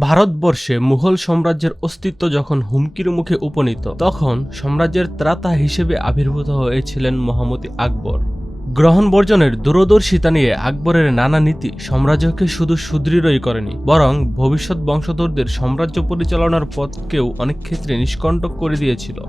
ভারতবর্ষে মুঘল সাম্রাজ্যের অস্তিত্ব যখন হুমকির মুখে উপনীত, তখন সাম্রাজ্যের ত্রাতা হিসেবে আবির্ভূত হয়েছিলেন মহামতি আকবর। গ্রহণ বর্জনের দূরদর্শিতা নিয়ে আকবরের নানা নীতি সাম্রাজ্যকে শুধু সুদৃঢ়ই করেনি, বরং ভবিষ্যৎ বংশধরদের সাম্রাজ্য পরিচালনার পথকেও অনেক ক্ষেত্রে নিষ্কণ্টক করে দিয়েছিল।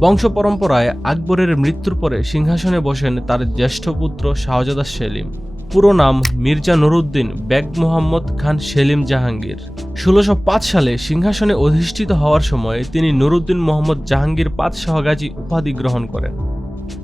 বংশ পরম্পরায় আকবরের মৃত্যুর পরে সিংহাসনে বসেন তার জ্যেষ্ঠ পুত্র শাহজাদা সেলিম। পুরো নাম মির্জা নুরুদ্দিন বেগ মোহাম্মদ খান সেলিম জাহাঙ্গীর। ষোলোশো সালে সিংহাসনে অধিষ্ঠিত হওয়ার সময় তিনি নুরুদ্দিন মোহাম্মদ জাহাঙ্গীর পাঁচ শাহগাজী উপাধি গ্রহণ করেন।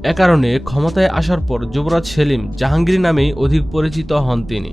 এ কারণে ক্ষমতায় আসার পর যুবরাজ সেলিম জাহাঙ্গীর নামেই অধিক পরিচিত হন তিনি।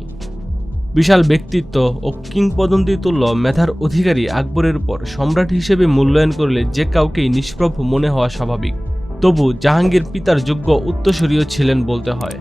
বিশাল ব্যক্তিত্ব ও কিংবদন্তি তুল্য মেধার অধিকারী আকবরের পর সম্রাট হিসেবে মূল্যায়ন করলে যে কাউকেই নিষ্প্রভ মনে হওয়া স্বাভাবিক। তবু জাহাঙ্গীর পিতার যোগ্য উত্তরসূরীয় ছিলেন বলতে হয়।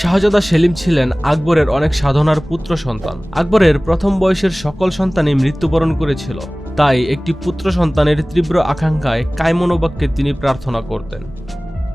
শাহজাদা সেলিম ছিলেন আকবরের অনেক সাধনার পুত্র সন্তান। আকবরের প্রথম বয়সের সকল সন্তানই মৃত্যুবরণ করেছিল। তাই একটি পুত্র সন্তানের তীব্র আকাঙ্ক্ষায় কায়মনোবাক্যে তিনি প্রার্থনা করতেন।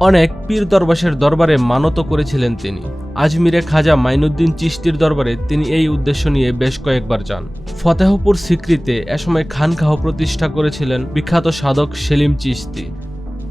অনেক পীর দরবাসের দরবারে মানত করেছিলেন তিনি। আজমিরে খাজা মাইনুদ্দিন চিস্তির দরবারে তিনি এই উদ্দেশ্য নিয়ে বেশ কয়েকবার যান। ফতেহপুর স্বীকৃতে এসময় খানকাহ প্রতিষ্ঠা করেছিলেন বিখ্যাত সাধক সেলিম চিস্তি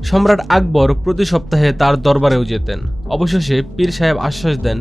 সম্রাট আকবর প্রতি সপ্তাহে তার দরবারেও যেতেন। অবশেষে পীর সাহেব আশ্বাস দেন,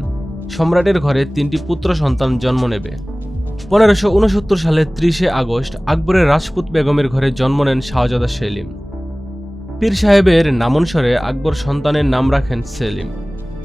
সম্রাটের ঘরে তিনটি পুত্র সন্তান জন্ম নেবে। পনেরোশো উনসত্তর সালের ত্রিশে আগস্ট আকবরের রাজপুত বেগমের ঘরে জন্ম নেন শাহজাদা সেলিম। পীর সাহেবের নামানুসারে আকবর সন্তানের নাম রাখেন সেলিম।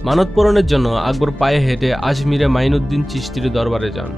মানত পূরণের জন্য আকবর পায়ে হেঁটে আজমিরে মাইনুদ্দিন চিস্তির দরবারে যান।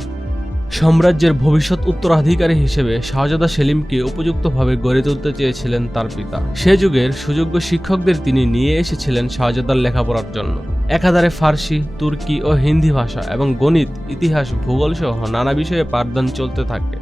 সাম্রাজ্যের ভবিষ্যৎ উত্তরাধিকারী হিসেবে শাহজাদা সেলিমকে উপযুক্তভাবে গড়ে তুলতে চেয়েছিলেন তার পিতা। সে যুগের সুযোগ্য শিক্ষকদের তিনি নিয়ে এসেছিলেন শাহজাদার লেখাপড়ার জন্য। একাধারে ফার্সি, তুর্কি ও হিন্দি ভাষা এবং গণিত, ইতিহাস ভূগোল সহ নানা বিষয়ে পাঠদান চলতে থাকে।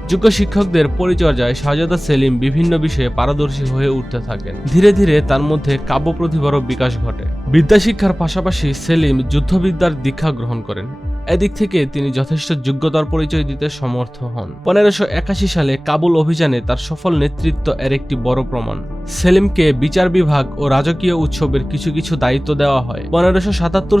যোগ্য শিক্ষকদের পরিচর্যায় শাহজাদা সেলিম বিভিন্ন বিষয়ে পারদর্শী হয়ে উঠতে থাকেন। ধীরে ধীরে তার মধ্যে কাব্য প্রতিভারও বিকাশ ঘটে। বিদ্যাশিক্ষার পাশাপাশি সেলিম যুদ্ধবিদ্যার দীক্ষা গ্রহণ করেন। এদিক থেকে তিনি যথেষ্ট যোগ্যতার পরিচয় দিতে সমর্থ হন। পনেরোশো একাশি সালে কাবুল অভিযানে তার সফল নেতৃত্ব এর একটি বড় প্রমাণ। সেলিমকে বিচার বিভাগ ও রাজকীয় উৎসবের কিছু কিছু দায়িত্ব দেওয়া হয়। পনেরোশো সাতাত্তর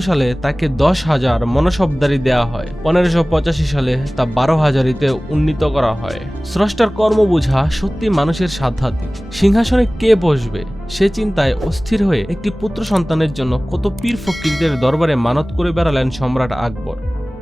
সালে তাকে দশ হাজার মনসবদারি দেওয়া হয়। পনেরোশো পঁচাশি সালে তা বারো হাজারিতে উন্নীত করা হয়। স্রষ্টার কর্ম বোঝা সত্যি মানুষের সাধ্যাত্মিক। সিংহাসনে কে বসবে? সে চিন্তায় অস্থির হয়ে একটি পুত্র সন্তানের জন্য কত পীর ফকিরদের দরবারে মানত করে বেড়ালেন সম্রাট আকবর।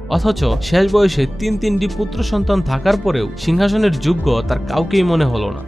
অথচ শেষ বয়সে তিন তিনটি পুত্র সন্তান থাকার পরেও সিংহাসনের যোগ্য তার কাউকেই মনে হলো না।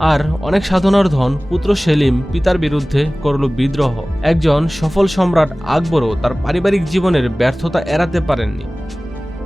আর অনেক সাধনার ধন পুত্র সেলিম পিতার বিরুদ্ধে করল বিদ্রোহ। একজন সফল সম্রাট আকবরও তার পারিবারিক জীবনের ব্যর্থতা এড়াতে পারেননি।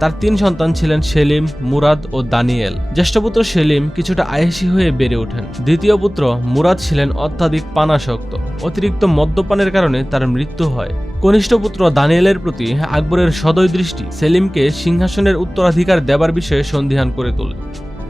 তার তিন সন্তান ছিলেন সেলিম, মুরাদ ও দানিয়েল। জ্যেষ্ঠ পুত্র সেলিম কিছুটা আয়েসি হয়ে বেড়ে ওঠেন। দ্বিতীয় পুত্র মুরাদ ছিলেন অত্যাধিক পানাসক্ত। অতিরিক্ত মদ্যপানের কারণে তার মৃত্যু হয়। কনিষ্ঠ পুত্র দানিয়েলের প্রতি আকবরের সদয় দৃষ্টি সেলিমকে সিংহাসনের উত্তরাধিকার দেবার বিষয়ে সন্ধিহান করে তোলে।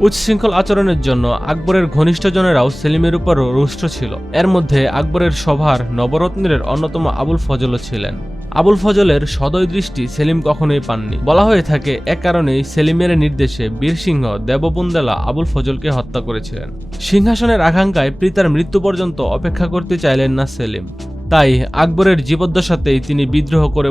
উচ্ছৃঙ্খল আচরণের জন্য আকবরের ঘনিষ্ঠজনেরাও সেলিমের উপর রুষ্ট ছিল। এর মধ্যে আকবরের সভার নবরত্নের অন্যতম আবুল ফজলও ছিলেন। আবুল ফজলের সদয় দৃষ্টি সেলিম কখনোই পাননি। বলা হয়ে থাকে এক কারণেই সেলিমের নির্দেশে বীরসিংহ দেববন্দেলা আবুল ফজলকে হত্যা করেছিলেন। সিংহাসনের আকাঙ্ক্ষায় পিতার মৃত্যু পর্যন্ত অপেক্ষা করতে চাইলেন না সেলিম। তাই আকবরের জীবদ্দশাতেই তিনি বিদ্রোহ করে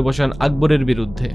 বসেন আকবরের বিরুদ্ধে।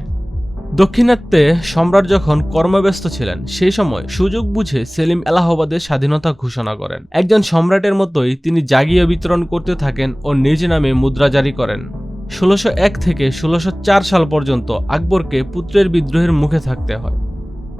দক্ষিণাত্যে সম্রাট যখন কর্মব্যস্ত ছিলেন, সেই সময় সুযোগ বুঝে সেলিম এলাহাবাদের স্বাধীনতা ঘোষণা করেন। একজন সম্রাটের মতোই তিনি জাগিয়ে বিতরণ করতে থাকেন ও নিজ নামে মুদ্রা জারি করেন। ষোলোশো এক থেকে ষোলোশো চার সাল পর্যন্ত আকবরকে পুত্রের বিদ্রোহের মুখে থাকতে হয়।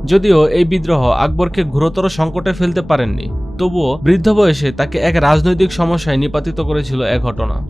যদিও এই বিদ্রোহ আকবরকে ঘোরতর সংকটে ফেলতে পারেননি, তবুও বৃদ্ধ বয়সে তাকে এক রাজনৈতিক সমস্যায় নিপাতিত করেছিল এ ঘটনা।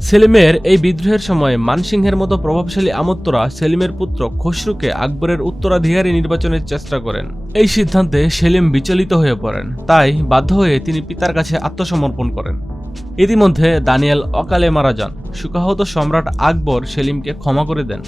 সেলিমের এই বিদ্রোহের সময় মানসিংহের মতো প্রভাবশালী আমত্তরা সেলিমের পুত্র খসরুকে আকবরের উত্তরাধিকারী নির্বাচনের চেষ্টা করেন। এই সিদ্ধান্তে সেলিম বিচলিত হয়ে পড়েন, তাই বাধ্য হয়ে তিনি পিতার কাছে আত্মসমর্পণ করেন। ইতিমধ্যে দানিয়েল অকালে মারা যান। সুকাহত সম্রাট আকবর সেলিমকে ক্ষমা করে দেন।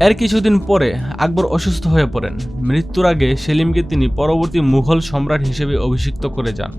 এর কিছুদিন পরে আকবর অসুস্থ হয়ে পড়েন। মৃত্যুর আগে সেলিমকে তিনি পরবর্তী মুঘল সম্রাট হিসেবে অভিষিক্ত করে যান।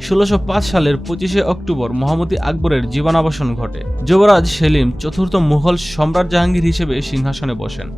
ষোলোশো সালের পঁচিশে অক্টোবর মহামতি আকবরের জীবনাবসান ঘটে। যুবরাজ সেলিম চতুর্থ মুঘল সম্রাট জাহাঙ্গীর হিসেবে সিংহাসনে বসেন।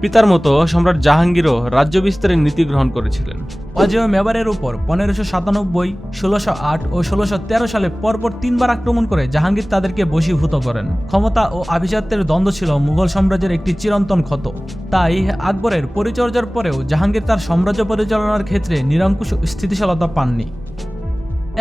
পিতার মতো সম্রাট জাহাঙ্গীরও রাজ্য বিস্তারের নীতি গ্রহণ করেছিলেন। অজয় মেবারের উপর পনেরোশো সাতানব্বই, ষোলোশো আট ও ষোলোশো তেরো সালে পরপর তিনবার আক্রমণ করে জাহাঙ্গীর তাদেরকে বশীভূত করেন। ক্ষমতা ও আভিজাত্যের দ্বন্দ্ব ছিল মুঘল সাম্রাজ্যের একটি চিরন্তন ক্ষত। তাই আকবরের পরিচর্যার পরেও জাহাঙ্গীর তার সাম্রাজ্য পরিচালনার ক্ষেত্রে নিরঙ্কুশ স্থিতিশীলতা পাননি।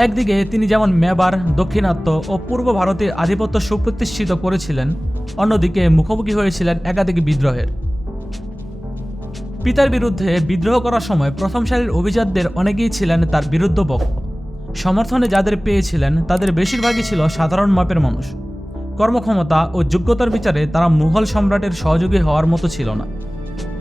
একদিকে তিনি যেমন মেবার, দক্ষিণাত্য ও পূর্ব ভারতের আধিপত্য সুপ্রতিষ্ঠিত করেছিলেন, অন্যদিকে মুখোমুখি হয়েছিলেন একাধিক বিদ্রোহের। পিতার বিরুদ্ধে বিদ্রোহ করার সময় প্রথম সারির অভিজাতদের অনেকেই ছিলেন তার বিরুদ্ধ পক্ষ। সমর্থনে যাদের পেয়েছিলেন, তাদের বেশিরভাগই ছিল সাধারণ মাপের মানুষ। কর্মক্ষমতা ও যোগ্যতার বিচারে তারা মুঘল সম্রাটের সহযোগী হওয়ার মতো ছিল না।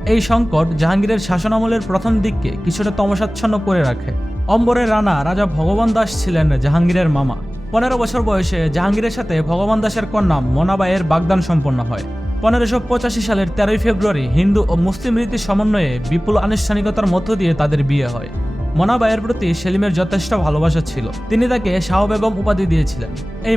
এই সংকট জাহাঙ্গীরের শাসনামলের প্রথম দিককে কিছুটা তমসাচ্ছন্ন করে রাখে। অম্বরের রানা রাজা ভগবান দাস ছিলেন জাহাঙ্গীরের মামা। পনেরো বছর বয়সে জাহাঙ্গীরের সাথে ভগবান দাসের কন্যা মোনাবাইয়ের বাগদান সম্পন্ন হয়। পনেরোশো পঁচাশি সালের তেরোই ফেব্রুয়ারি হিন্দু ও মুসলিম রীতির সমন্বয়ে বিপুল আনুষ্ঠানিকতার মধ্য দিয়ে তাদের বিয়ে হয়। মনাবাইয়ের প্রতি সেলিমের যথেষ্ট ভালোবাসা ছিল। তিনি তাকে শাহ বেগম উপাধি দিয়েছিলেন। এই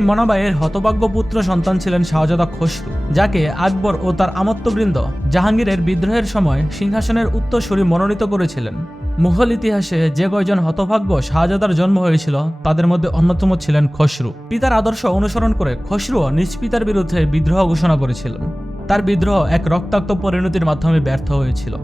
মনাবাইয়ের হতভাগ্য পুত্র সন্তান ছিলেন শাহজাদা খসরু, যাকে আকবর ও তার আমত্তবৃন্দ জাহাঙ্গীরের বিদ্রোহের সময় সিংহাসনের উত্তরসূরি মনোনীত করেছিলেন। মুঘল ইতিহাসে যে কয়জন হতভাগ্য শাহজাদার জন্ম হয়েছিল, তাদের মধ্যে অন্যতম ছিলেন খসরু। পিতার আদর্শ অনুসরণ করে খসরুও নিজ পিতার বিরুদ্ধে বিদ্রোহ ঘোষণা করেছিলেন। তার বিদ্রোহ এক রক্তাক্ত পরিণতির মাধ্যমে ব্যর্থ হয়েছিল।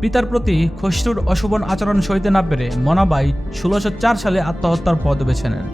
পিতার প্রতি খসরুর অশোভন আচরণ সইতে না পেরে মনাবাই ষোলোশো সালে আত্মহত্যার পদ বেছে নেন।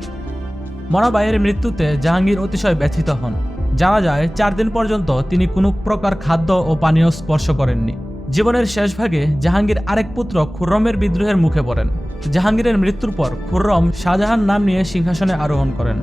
মনাবাইয়ের মৃত্যুতে জাহাঙ্গীর অতিশয় ব্যথিত হন। জানা যায়, চার দিন পর্যন্ত তিনি কোনো প্রকার খাদ্য ও পানীয় স্পর্শ করেননি। জীবনের শেষ ভাগে জাহাঙ্গীর আরেক পুত্র খুররমের বিদ্রোহের মুখে পড়েন। জাহাঙ্গীরের মৃত্যুর পর খুররম শাহজাহান নাম নিয়ে সিংহাসনে আরোহণ করেন।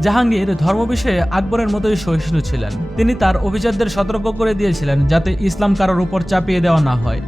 জাহাঙ্গীর ধর্ম বিষয়ে আকবরের মতোই সহিষ্ণু ছিলেন। তিনি তার অভিজাতদের সতর্ক করে দিয়েছিলেন যাতে ইসলাম কারোর উপর চাপিয়ে দেওয়া না হয়।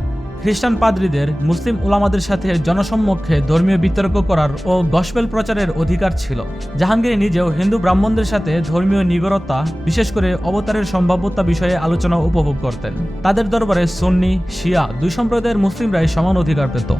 খ্রিস্টান পাদ্রীদের, মুসলিম ওলামাদের সাথে জনসম্মুখে ধর্মীয় বিতর্ক করার ও গসপেল প্রচারের অধিকার ছিল। জাহাঙ্গীর নিজেও হিন্দু ব্রাহ্মণদের সাথে ধর্মীয় নিগরতা বিশেষ করে অবতারের সম্ভাব্যতা বিষয়ে আলোচনা উপভোগ করতেন। তাদের দরবারে সুন্নি, শিয়া দুই সম্প্রদায়ের মুসলিমরাই সমান অধিকার পেত।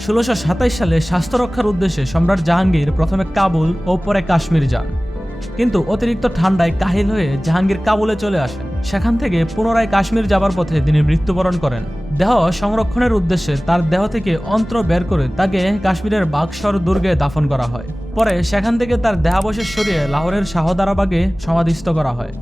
ষোলোশো সালে স্বাস্থ্য রক্ষার উদ্দেশ্যে সম্রাট জাহাঙ্গীর প্রথমে কাবুল ও পরে কাশ্মীর যান। কিন্তু অতিরিক্ত ঠান্ডায় কাহিল হয়ে জাহাঙ্গীর কাবুলে চলে আসেন। সেখান থেকে পুনরায় কাশ্মীর যাবার পথে তিনি মৃত্যুবরণ করেন। দেহ সংরক্ষণের উদ্দেশ্যে তার দেহ থেকে অন্ত্র বের করে তাকে কাশ্মীরের বাক্সর দুর্গে দাফন করা হয়। পরে সেখান থেকে তার দেহাবশেষ সরিয়ে লাহোরের শাহদারাবাগে সমাধিস্থ করা হয়।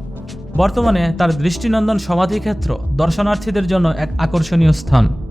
বর্তমানে তার দৃষ্টিনন্দন সমাধিক্ষেত্র দর্শনার্থীদের জন্য এক আকর্ষণীয় স্থান।